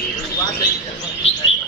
Di rumah.